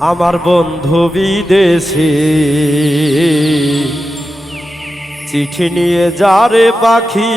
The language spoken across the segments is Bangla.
আমার বন্ধু বিদেশে। চিঠি নিয়ে যারে পাখি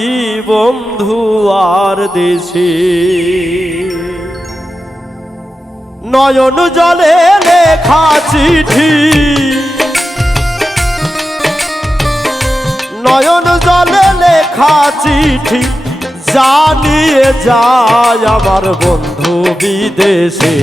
বন্ধু আর দেশে। নয়ন জলে লেখা চিঠি। নয়ন জলে লেখা চিঠি জানিয়ে যায় আমার বন্ধু বিদেশে।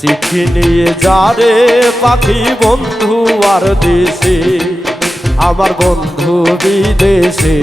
চিঠি নিয়ে যারে পাখি বন্ধু আর দেশে, আমার বন্ধু বিদেশে।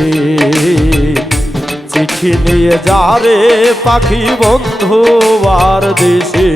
চিঠি নিয়ে যারে পাখি বন্ধু আর দেশে।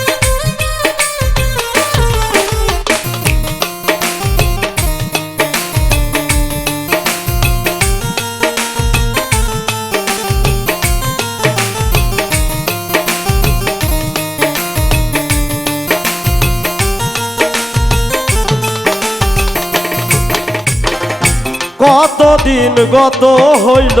কতদিন গত হইল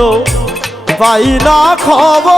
পাই না খবর?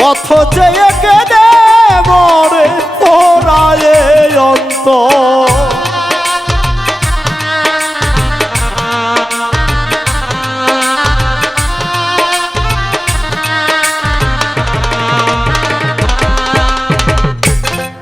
পথ চেয়ে কেটে মরে পোড়ায় অন্ত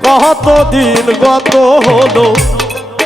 কতদিন গত হলো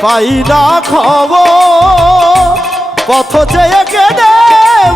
পাই না খবর। পথ চেয়ে কেটে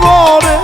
মরে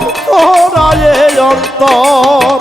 অন্তর।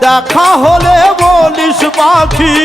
দেখা হলে বলিস পাখি।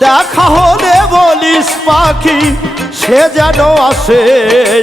দেখা হলে বলিস পাখি, সে যেন আসে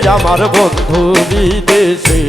আমার বন্ধু বিদেশে।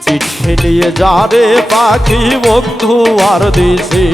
চিঠি নিয়ে যারে পাখি বন্ধু আর দেশে।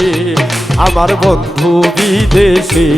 আমার বন্ধু বিদেশে।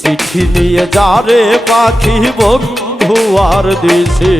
চিঠি নিয়ে যারে পাখি বন্ধু আর দেশে।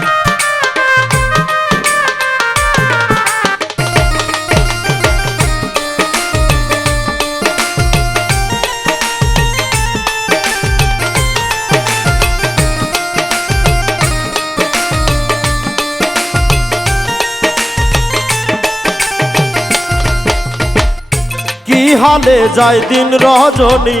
হালে যায় দিন রজনী।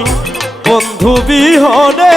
বন্ধু বিহনে,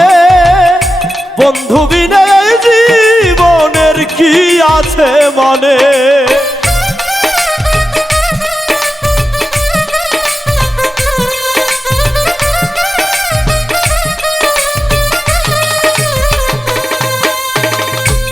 বন্ধু বিনে জীবনের কি আছে মনে?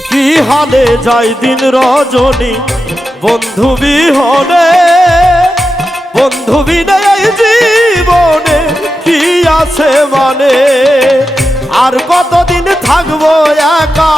কি হালে যায় দিন রজনী, বন্ধু বিহনে, বন্ধু বিনয় কতদিন থাকব একা?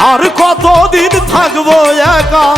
আর কতদিন থাকব একা?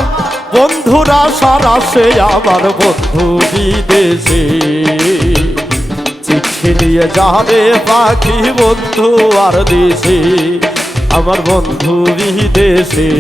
বন্ধুরা, সারা সে আমার বন্ধু বিদেশে। চিঠি নিয়ে যাবে পাখি বন্ধু আর দেশে, আমার বন্ধু বিদেশে।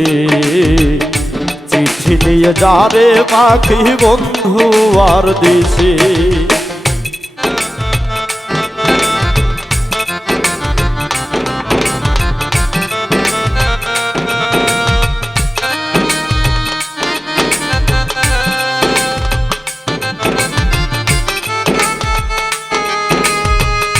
চিঠি নিয়ে যারে পাখি বন্ধু আর দেশে।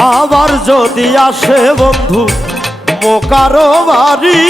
আবার যদি আসে বন্ধু মোকারো বাড়ি,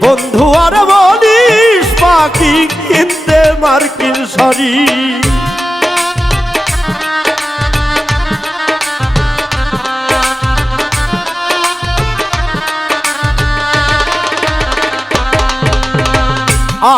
বন্ধু আর বলিস পাখি কিনতে মার্কিন সরি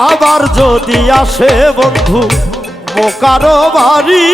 আবার যদি আসে বন্ধু মোকারো বাড়ি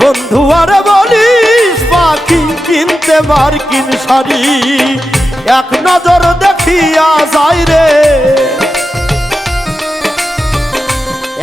বন্ধু, আর বলিস, পাখি কিনতে মার্কিন শাড়ি। এক নজর দেখিয়া যাই রে।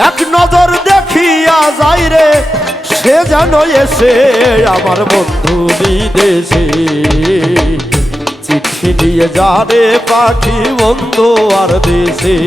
এক নজর দেখিয়া যাই রে, সে যেন এসে আমার বন্ধু বিদেশে। চিঠি নিয়ে যা রে পাখি বন্ধু আর দেশে,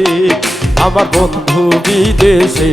আমার বন্ধু বিদেশে।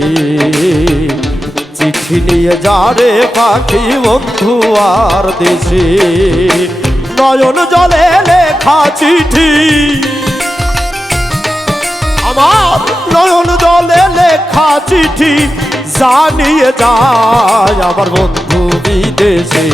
চিঠি নিয়ে যা রে পাখি বন্ধু আর দেশে। নয়ন জলে লেখা চিঠি। আমার নয়ন জলে লেখা চিঠি জানিয়ে যায় আমার বন্ধু বিদেশে।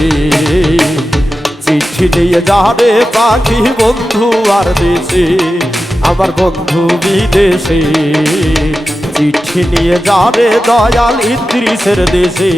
চিঠি নিয়ে যাবে পাখি বন্ধু আর দেশে, আমার বন্ধু বিদেশে। চিঠি নিয়ে যাবে দয়াল ইদ্রিসের দেশে,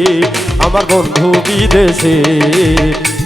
আমার বন্ধু বিদেশে।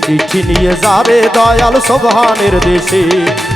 চিঠি নিয়ে যাবে দয়াল সোভানের দেশে,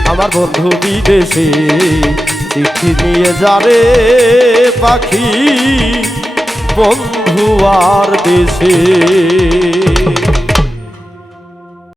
আমার বন্ধু বিদেশে। চিঠি নিয়ে যাবে পাখি, বন্ধু আর দেশে।